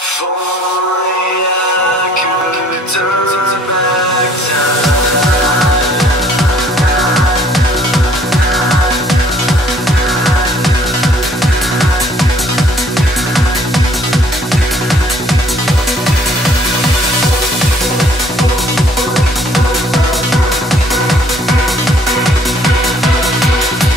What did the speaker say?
for